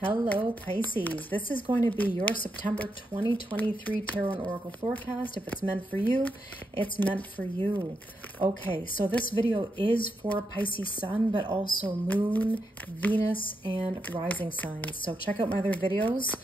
Hello, Pisces. This is going to be your September 2023 Tarot and Oracle forecast. If it's meant for you, it's meant for you. Okay, so this video is for Pisces Sun, but also Moon, Venus, and Rising signs. So check out my other videos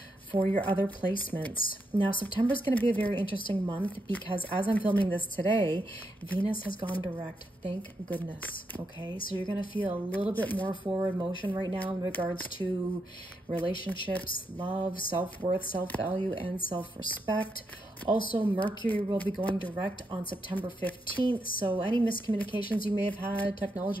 for your other placements. Now, September is going to be a very interesting month because as I'm filming this today, Venus has gone direct. Thank goodness. Okay, so you're going to feel a little bit more forward motion right now in regards to relationships, love, self-worth, self-value, and self-respect. Also, Mercury will be going direct on September 15th. So any miscommunications you may have had, technology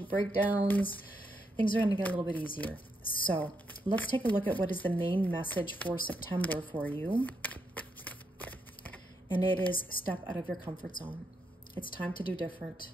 breakdowns, things are going to get a little bit easier. So let's take a look at what is the main message for September for you. And it is step out of your comfort zone. It's time to do different.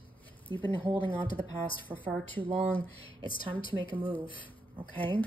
You've been holding on to the past for far too long. It's time to make a move, okay?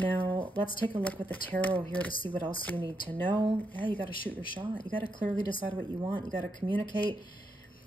Now, let's take a look with the tarot here to see what else you need to know. Yeah, you got to shoot your shot. You got to clearly decide what you want. You got to communicate.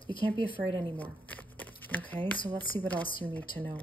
You can't be afraid anymore, okay? So let's see what else you need to know.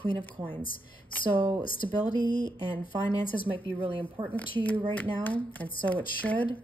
Queen of Coins. So stability and finances might be really important to you right now, and so it should.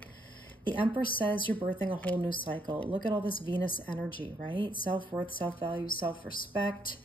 The Empress says you're birthing a whole new cycle. Look at all this Venus energy, right? Self-worth, self-value, self-respect.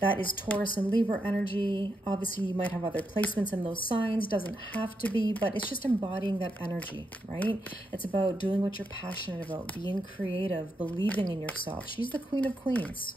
That is Taurus and Libra energy. Obviously, you might have other placements in those signs. Doesn't have to be, but it's just embodying that energy, right? It's about doing what you're passionate about, being creative, believing in yourself. She's the Queen of Queens.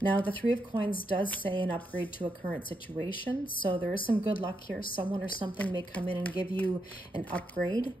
Now, the Three of Coins does say an upgrade to a current situation. So there is some good luck here. Someone or something may come in and give you an upgrade.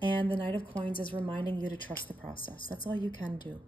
And the Knight of Coins is reminding you to trust the process. That's all you can do,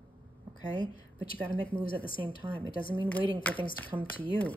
okay? But you got to make moves at the same time. It doesn't mean waiting for things to come to you.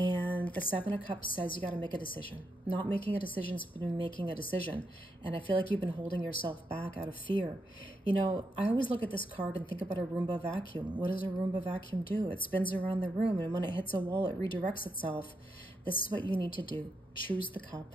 And the Seven of Cups says you got to make a decision. Not making a decision is making a decision. And I feel like you've been holding yourself back out of fear. You know, I always look at this card and think about a Roomba vacuum. What does a Roomba vacuum do? It spins around the room, and when it hits a wall, it redirects itself. This is what you need to do. Choose the cup.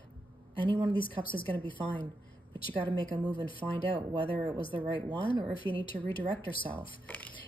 Any one of these cups is going to be fine, but you got to make a move and find out whether it was the right one or if you need to redirect yourself.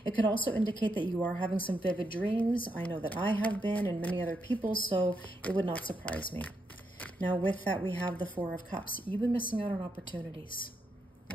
It could also indicate that you are having some vivid dreams. I know that I have been and many other people, so it would not surprise me. Now with that, we have the Four of Cups. You've been missing out on opportunities,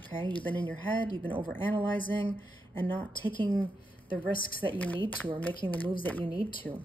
okay? You've been in your head, you've been over-analyzing and not taking the risks that you need to or making the moves that you need to.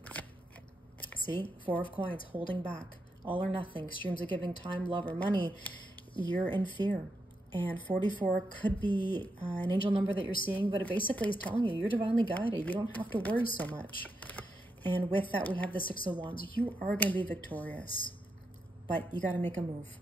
See, Four of Coins, holding back, all or nothing, streams of giving time, love, or money. You're in fear. And 44 could be uh, an angel number that you're seeing, but it basically is telling you you're divinely guided. You don't have to worry so much. And with that, we have the Six of Wands. You are going to be victorious, but you got to make a move.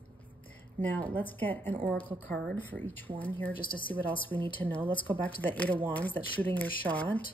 Now, let's get an oracle card for each one here just to see what else we need to know. Let's go back to the Eight of Wands, that's shooting your shot.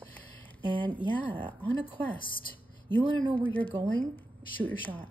And yeah, on a quest. You want to know where you're going? Shoot your shot.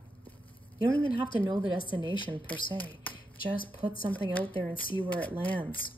You don't even have to know the destination per se. Just put something out there and see where it lands.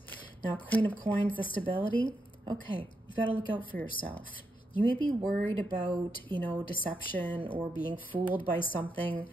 Now, Queen of Coins, the stability. Okay, you've got to look out for yourself. You may be worried about, you know, deception or being fooled by something,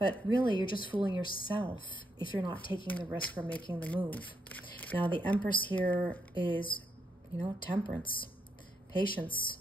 but really you're just fooling yourself if you're not taking the risk or making the move. Now, the Empress here is, you know, temperance, patience,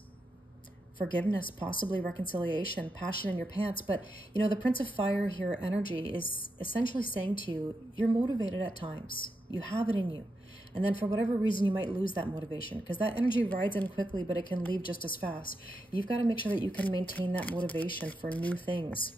forgiveness, possibly reconciliation, passion in your pants. But, you know, the Prince of Fire here, energy, is essentially saying to you, you're motivated at times. You have it in you. And then for whatever reason, you might lose that motivation because that energy rides in quickly, but it can leave just as fast. You've got to make sure that you can maintain that motivation for new things.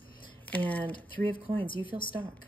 And Three of Coins, you feel stuck.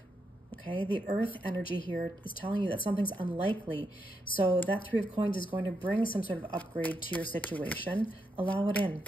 Okay, the earth energy here is telling you that something's unlikely. So that three of coins is going to bring some sort of upgrade to your situation. Allow it in.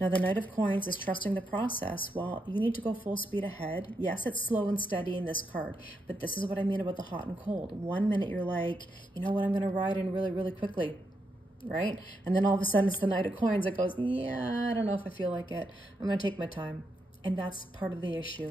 Now, the Knight of Coins is trusting the process. Well, you need to go full speed ahead. Yes, it's slow and steady in this card, but this is what I mean about the hot and cold. One minute you're like, you know what, I'm going to ride in really, really quickly, right? And then all of a sudden it's the Knight of Coins that goes, yeah, I don't know if I feel like it. I'm going to take my time. And that's part of the issue.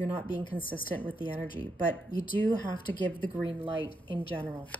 You're not being consistent with the energy, but you do have to give the green light in general.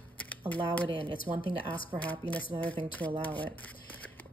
Allow it in. It's one thing to ask for happiness, another thing to allow it.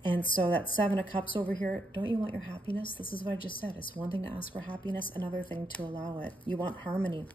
And so that Seven of Cups over here, don't you want your happiness? This is what I just said. It's one thing to ask for happiness, another thing to allow it. You want harmony.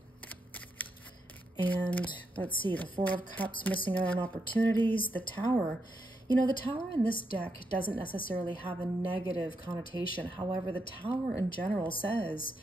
And let's see, the Four of Cups, missing out on opportunities. The Tower, you know, the Tower in this deck doesn't necessarily have a negative connotation. However, the Tower in general says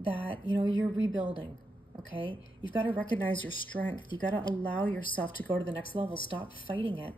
that, you know, you're rebuilding, okay? You've got to recognize your strength. You've got to allow yourself to go to the next level. Stop fighting it.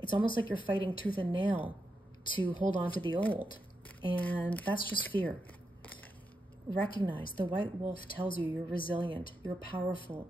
It's almost like you're fighting tooth and nail to hold on to the old. And that's just fear. Recognize the white wolf tells you you're resilient, you're powerful.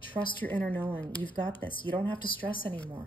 Trust your inner knowing. You've got this. You don't have to stress anymore.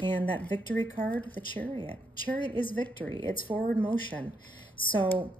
And that victory card, the chariot. Chariot is victory. It's forward motion. So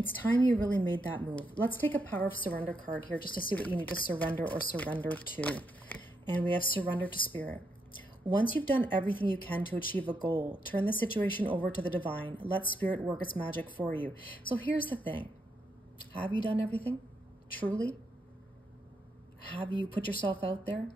it's time you really made that move. Let's take a power of surrender card here just to see what you need to surrender or surrender to. And we have surrender to spirit. Once you've done everything you can to achieve a goal, turn the situation over to the divine. Let spirit work its magic for you. So here's the thing. Have you done everything? Truly? Have you put yourself out there?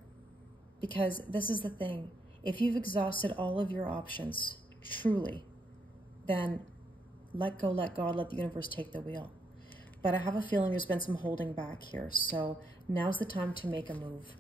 Because this is the thing. If you've exhausted all of your options, truly, then let go, let God, let the universe take the wheel. But I have a feeling there's been some holding back here. So now's the time to make a move.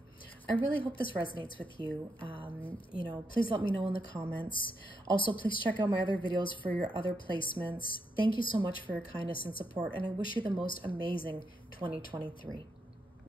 I really hope this resonates with you. Um, you know, please let me know in the comments. Also, please check out my other videos for your other placements. Thank you so much for your kindness and support, and I wish you the most amazing 2023.